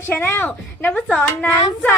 กับชาแนลนับสอนน้ำใส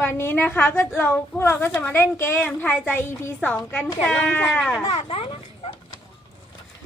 วันนี้นะคะก็เราพวกเราก็จะมาเล่นเกมทายใจ EP 2 กันเขียนค่ะ ลงใส่ในกระดาษได้นะคะ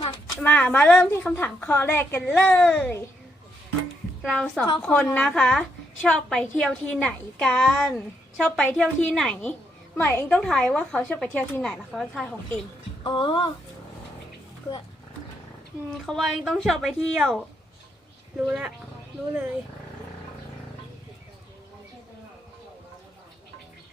มามามาเริ่มที่คำถามข้อแรกกันเลย เราสองคนนะคะ ชอบไปเที่ยวที่ไหนกัน ชอบไปเที่ยวที่ไหนหมายเองต้องทายว่าเขาชอบไปเที่ยวที่ไหนนะคะทายของเองโอ้เพื่ออืมเขาว่าเองต้องชอบไปเที่ยว รู้ละ รู้เลย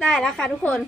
ได้แล้วค่ะทุกคน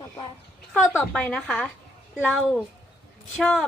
ต่อไปข้อต่อไปนะคะ เราชอบ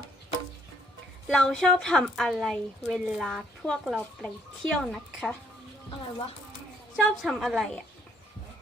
เราชอบทำอะไรเวลาพวกเราไปเที่ยวนะคะ อะไรวะ ชอบทำอะไรอะ่ะ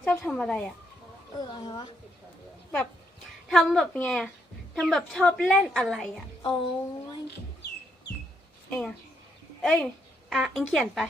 ชอบทำอะไรอะ่ะ เอออะไรวะ แบบทำแบบไงอะ ทำแบบชอบเล่นอะไรอะ่ะ โอ้ยเองอะเอ้ย อะ เองเขียนไป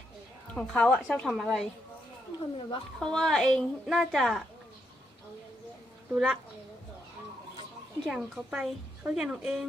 ของเขาอะชอบทำอะไร ทำไงวะเพราะว่าเองน่าจะ ดูละเขียนของเขาไป เขาเขียนของเอง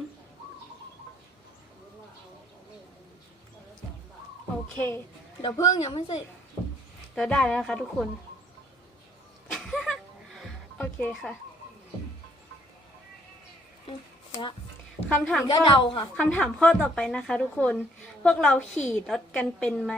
โอเค เดี๋ยวเพิ่งยังไม่เสร็จเราได้แล้วนะคะทุกคน โอเคค่ะแล้ว คำถามก็ข้อเดาค่ะคำถามข้อต่อไปนะคะ ทุกคน พวกเราขี่รถกันเป็นไหม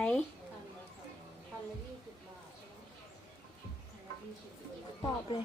ตอบเลย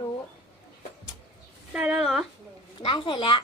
รู้ ได้แล้วเหรอ ได้เสร็จแล้ว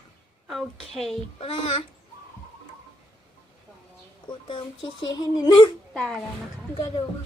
โอเคอะไรนะ กูเติมชี้ๆให้นิดนึง ได้แล้วนะคะมันจะดูว่า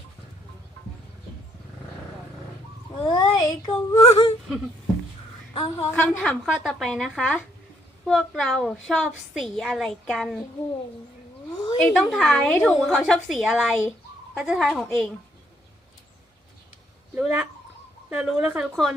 เฮ้ยก็ว่า เอาพอคำถามข้อต่อไปนะคะ พวกเราชอบสีอะไรกัน โอ้โหเองต้องทายให้ถูกว่าเขาชอบสีอะไรเขาจะทายของเอง รู้ละ เรารู้แล้วค่ะทุกคน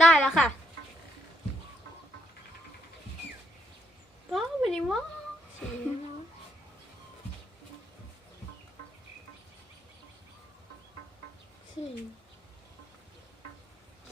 ได้แล้วค่ะว้าวไม่ได้ว่า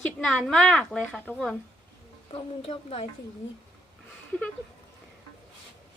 คิดนานมากเลยค่ะ ทุกคนเพราะมึงชอบหลายสีนี่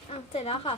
อะเสร็จแล้วค่ะ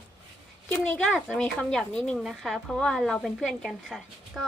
คลิปนี้ก็อาจจะมีคำหยาบนิดนึงนะคะ เพราะว่าเราเป็นเพื่อนกันค่ะ ก็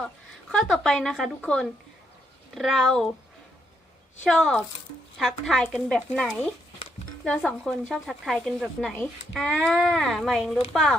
ข้อต่อไปนะคะ ทุกคนเราชอบทักทายกันแบบไหน เราสองคนชอบทักทายกันแบบไหนอ่าใหม่ยังรู้เปล่า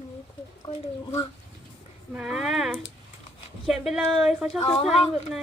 นี่กูก็ลืมว่ามา เขียนไปเลยเขาชอบทักทายอ๋อแบบไหน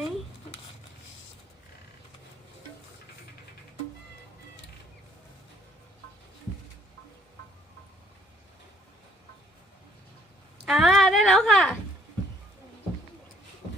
อ่าได้แล้วค่ะ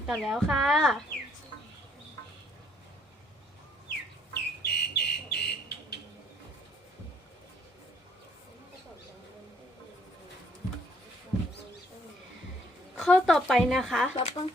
จบแล้วค่ะ ข้อต่อไปนะคะแบบต้อง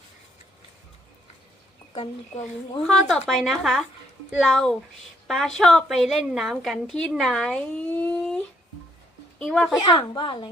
กันกลัวมึงข้อต่อไปนะคะ เราป้าชอบไปเล่นน้ำกันที่ไหน อีว่าเขาที่ชออ่าบงบ้านอะไร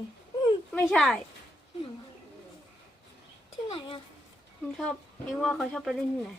ไม่ใช่ที่ไหนอะมันชอบอีว่าเขาชอบไปเล่นที่ไหน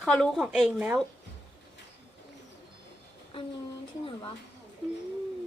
เขารู้ของเองแล้วอันนี้ที่ไหนวะอื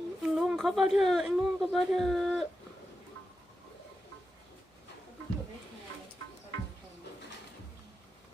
มเอ็งรู้ของเขาเปล่าเธอเอ็งรู้ของเขาเปล่าเธอ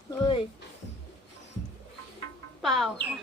เฮ้ย เปล่า ค่ะ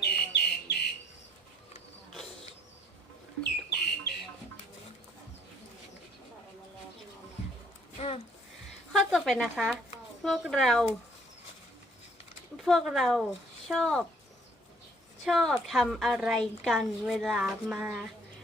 ข้อต่อไปนะคะ พวกเรา พวกเราชอบชอบทำอะไรกันเวลามา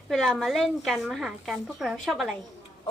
เวลามาเล่นกันมาหากัน พวกเราชอบอะไร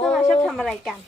พวกเราชอบทำอะไรกัน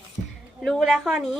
รู้แล้วข้อนี้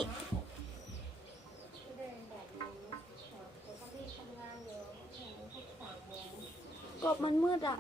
กบมันมืดอะ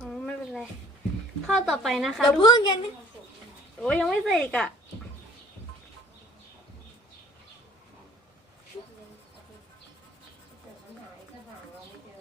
อ๋อไม่เป็นไร ข้อต่อไปนะคะเดี๋ยวดูเพิ่งยังนะโอ้ยยังไม่เสร็จอีกอะ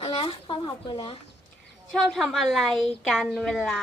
อะไรนะคำถามคือแล้วชอบทำอะไรกันเวลา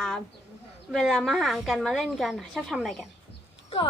เวลามาหากันมาเล่นกันอะชอบทำอะไรกัน ก็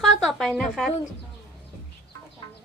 ข้อต่อไปนะคะเพิ่ง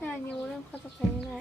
อ่านิ้วเริ่มข้อต่อไปไม่ได้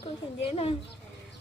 เพิ่งเห็นเยอะนะ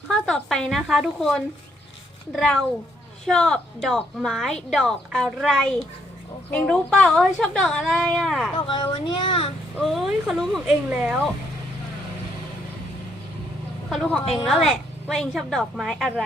ข้อต่อไปนะคะทุกคน เราชอบดอกไม้ดอกอะไร เองรู้เปล่าเอ้ยชอบดอกอะไรอะ ดอกอะไรวะเนี่ยเอ้ยเขารู้ของเองแล้วเขารู้ของเองแล้วแหละ ว่าเองชอบดอกไม้อะไร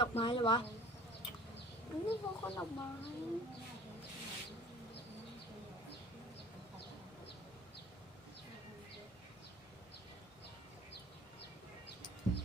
ดอกไม้เลยวะนี่พวกคนดอกไม้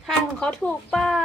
ทางของเขาถูกเปล่า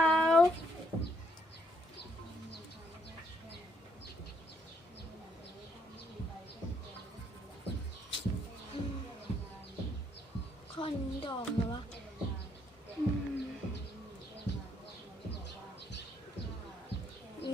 ข้อนี้ดอกเลยวะ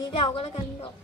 นนี้เดาก็แล้วกันดอก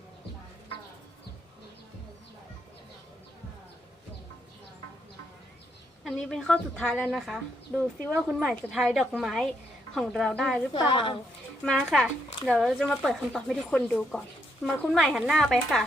อันนี้เป็นข้อสุดท้ายแล้วนะคะ ดูซิว่าคุณใหม่จะทายดอกไม้ของเราได้หรือเปล่า มาค่ะ เดี๋ยวเราจะมาเปิดคำตอบให้ทุกคนดูก่อน มาคุณใหม่หันหน้าไปค่ะ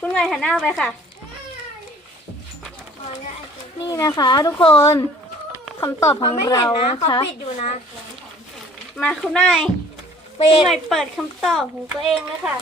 คุณใหม่หันหน้าไปค่ะ นี่นะคะทุกคนคำตอบของไม่เราเห็นนะนะเขาคะปิดอยู่นะ มาคุณให ม่ปิคุณดใหม่เปิดคำตอบของตัวเองเลยค่ะ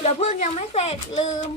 เดี๋ยวเพิ่งยังไม่เสร็จลืม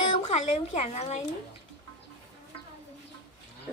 ลืมค่ะลืมเขียนอะไรนี่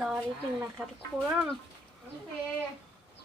รอนิดนึงนะคะทุกคนโอเค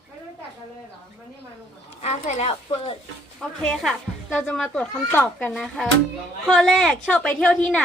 ไม่รู้จักกันเลยเหรอมานี่มาลูกมาอะเสร็จแล้วเปิดโอเคค่ะ เราจะมาตรวจคำตอบกันนะคะ ข้อแรกชอบไปเที่ยวที่ไหน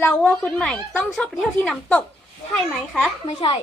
เราว่าคุณใหม่ต้องชอบไปเที่ยวที่น้ำตก ใช่ไหมคะ ไม่ใช่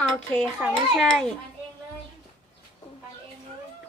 โอเคค่ะไม่ใช่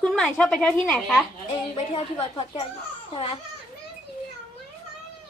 คุณใหม่ชอบไปเที่ยวที่ไหนคะเองไปเที่ยวที่วัดพระแก้วใช่ไหม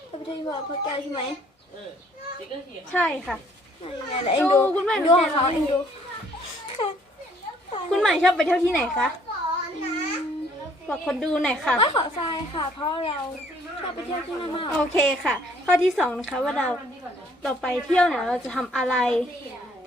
ไปเที่ยวที่วัดพระแก้วใช่ไหมใช่ค่ะ นั่นไงแล้วเองดูดูคุณแม่เองดูดูใจของเขาเราเองดู คุณใหม่ชอบไปเที่ยวที่ไหนคะบอกคนดูหน่อยค่ะ ไม่ขอทรายค่ะ เพราะเราชอบไปเที่ยวที่นั่นมากโอเคค่ะ ข้อที่สองนะคะว่าเราเราไปเที่ยวเนี่ยเราจะทำอะไร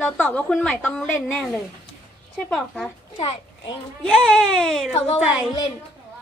เราตอบว่าคุณใหม่ต้องเล่นแน่เลย ใช่เปล่าคะใช่เองเย้เราเขาก็รู้ใจว่าเล่น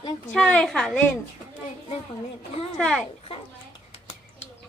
เล่นของใช่ค่ะเล่น เล่นเล่นของเล่นใช่ ค่ะ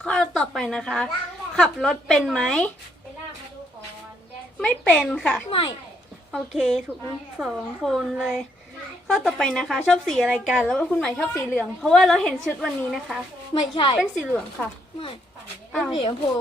ข้อต่อไปนะคะ ขับรถเป็นไหม ไม่เป็นค่ะ ไม่โอเคถูกทั้งสองคนเลย ข้อต่อไปนะคะ ชอบสีอะไรกัน แล้วว่าคุณใหม่ชอบสีเหลือง เพราะว่าเราเห็นชุดวันนี้นะคะ ไม่ใช่เป็นสีเหลืองค่ะ ไม่เป็อ้านวสีชมพู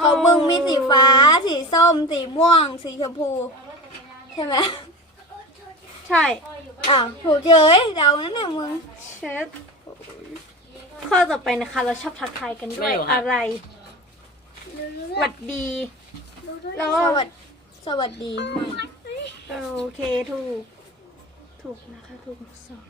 อ๋อเขาบึงมีสีฟ้า สีส้ม สีม่วง สีชมพู ใช่ไหมใช่ อ้าวถูกเฉยเดานั่นแหละมึงเช็ดข้อต่อไปนะคะ เราชอบทักทายกันด้วยอะไรหวัดดี แล้วสวัสดีสวัสดีไม่โอเคถูก ถูกนะคะ ถูกสอง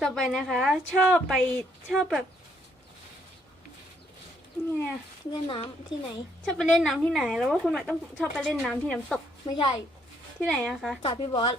ต่อไปนะคะ ชอบไปชอบแบบ เนี่ยเล่นน้ำที่ไหน ชอบไปเล่นน้ำที่ไหน แล้วว่าคุณหมายต้องชอบไปเล่นน้ำที่น้ำตกไม่ใช่ที่ไหนอะคะจากพี่บอส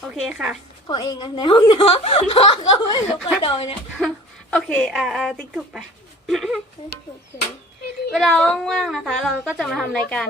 โอเคค่ะ ของเองอะในห้องน้ำน้องก็ไม่รู้กระโดดเนี่ยโอเคอ่าอ่าติ๊กถูกไปถูกเฉยเวลาว่างๆนะคะ เราก็จะมาทำรายการ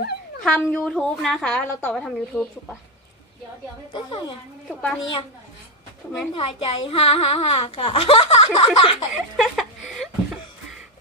ทำ YouTube นะคะ เราตอบว่าทำ YouTube ถูกปะก็ใช่ไงถูกปะเนี่ยถูกไหมแม่นทายใจฮ่าฮ่าฮ่าค่ะ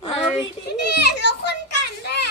เออนี่แล้วคนกันแน่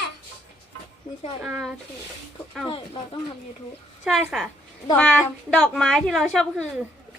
ไม่ใช่อ่าถูกถูกอ้าวใช่เราต้องทำ YouTube ใช่ค่ะ ดอกมาจดอกไม้ที่เราชอบก็คือ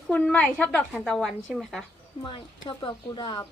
คุณใหม่ชอบดอกทานตะวันใช่ไหมคะำไม่ชอบดอกกุหลาบ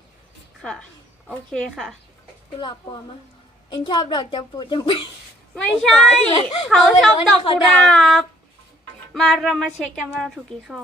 ค่ะ โอเคค่ะ กุหลาบปลอมมะเอ็งชอบดอกจำปูจำปี ไม่ใช่ เขาชอบดอกกุหลาบ มาเรามาเช็คกันว่าเราถูกกี่ข้อ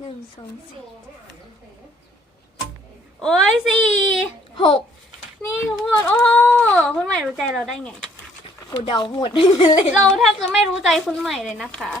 หนึ่งสองสี่โอ้ยสี่หก นี่ทุกคนโอ้คุณใหม่รู้ใจเราได้ไง กูเดาหมดเลยเราแทบจะไม่รู้ใจคุณใหม่เลยนะคะ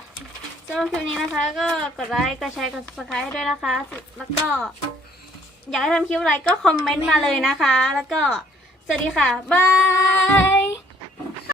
สำหรับคลิปนี้นะคะ ก็กดไลค์ กดแชร์ กด subscribe ให้ด้วยนะคะ แล้วก็ อยากให้ทำคลิปอะไรก็คอมเมนต์มาเลยนะคะ แล้วก็ สวัสดีค่ะ บาย